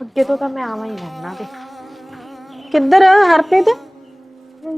ਅੱਗੇ ਤੋਂ ਤਾਂ ਮੈਂ ਆਵਾਂ ਹੀ ਰਹਿਣਾ ਤੇ ਕਿੱਧਰ ਹਰਪ੍ਰੀਤ?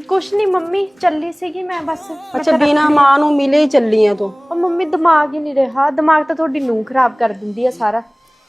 ਕੁਛ ਨਹੀਂ ਮੰਮੀ ਚੱਲੀ ਸੀਗੀ ਮੈਂ ਬਸ। ਅੱਛਾ ਬਿਨਾ ਮਾਂ ਨੂੰ ਮਿਲੇ ਹੀ ਚੱਲੀ ਆ ਤੂੰ। ਉਹ ਮੰਮੀ ਦਿਮਾਗ ਹੀ ਨਹੀਂ ਰਿਹਾ। ਦਿਮਾਗ ਤਾਂ ਤੁਹਾਡੀ ਨੂੰ ਖਰਾਬ ਕਰ ਦਿੰਦੀ ਆ ਸਾਰਾ।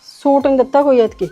ਸੂਟ ਨਹੀਂ ਦਿੱਤਾ ਕੋਈ ਐਤਕੀ?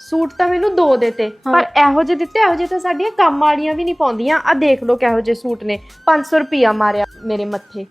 ਸੂਟ ਤਾਂ ਮੈਨੂੰ ਦੋ ਦਿੱਤੇ। ਪਰ ਇਹੋ ਜਿਹੇ ਦਿੱਤੇ ਇਹੋ ਜਿਹੇ ਤਾਂ ਸਾਡੀਆਂ ਕੰਮ ਵਾਲੀਆਂ ਵੀ ਨਹੀਂ ਪਾਉਂਦੀਆਂ। ਆ ਦੇਖ ਲਓ ਕਿਹੋ ਜਿਹੇ ਸੂਟ ਨੇ। 500 ਰੁਪਿਆ ਮਾਰਿਆ ਮੇਰੇ ਮੱਥੇ।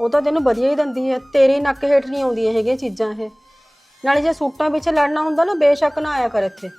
ਉਹ ਤਾਂ ਤੈਨੂੰ ਵਧੀਆ ਹੀ ਦਿੰਦੀ ਹੈ ਤੇਰੇ ਨੱਕ ਹੇਠ ਨਹੀਂ ਆਉਂਦੀਆਂ ਹੈਗੀਆਂ ਚੀਜ਼ਾਂ ਇਹ। ਨਾਲੇ ਜੇ ਸੂਟਾਂ ਪਿੱਛੇ ਲੜਨਾ ਹੁੰਦਾ ਨਾ ਬੇਸ਼ੱਕ ਨਾ ਆਇਆ ਕਰ ਇੱਥੇ।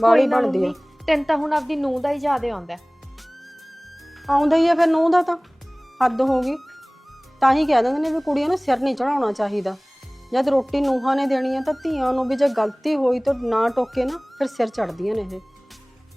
ਬਾਲੀ ਕੋਈ ਨਾ ਬਣਦੀ ਹੈ ਮੰਮੀ, ਤੈਨੂੰ ਤਾਂ ਹੁਣ ਆਪਦੀ ਨੂੰਹ ਦਾ ਹੀ ਜ਼ਿਆਦਾ ਆਉਂਦਾ ਹੈ। ਆਉਂਦਾ ਹੀ ਆ ਫਿਰ ਨੂੰਹ ਦਾ ਤਾਂ। ਹੱਦ ਹੋ ਗਈ। ਤਾਂ ਹੀ ਕਹਿ ਦਿੰਦੇ ਨੇ ਵੀ ਕੁੜੀਆਂ ਨੂੰ ਸਿਰ ਨਹੀਂ ਚੜਾਉਣਾ ਚਾਹੀਦਾ। ਜਦ ਰੋਟੀ ਨੂੰਹਾਂ ਨੇ ਦੇਣੀ ਆ ਤਾਂ ਧੀਆਂ ਨੂੰ ਵੀ ਜੇ ਗਲਤੀ ਹੋਈ ਤਾਂ ਨਾ ਟੋਕੇ ਨਾ ਫਿਰ ਸਿਰ ਚੜਦੀਆਂ ਨੇ ਇਹ।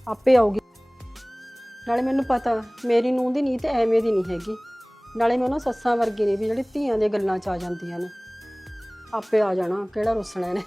ਆਪੇ ਆਊਗੀ। ਨਾਲੇ ਮੈਨੂੰ ਪਤਾ ਮੇਰੀ ਨੂੰਹ ਦੀ ਨੀਤ ਐਵੇਂ ਦੀ ਨਹੀਂ ਹੈਗੀ। ਨਾਲੇ ਮੈਂ ਉਹਨਾਂ ਸੱਸਾਂ ਵਰਗੀ ਨਹੀਂ ਵੀ ਜਿਹੜੀ ਧੀਆਂ ਦੇ ਗੱਲਾਂ ਚ ਆ ਜਾਂਦੀਆਂ ਨੇ। ਆਪੇ ਆ ਜਾਣਾ ਕਿਹੜਾ ਰੁੱਸਣਾ ਨੇ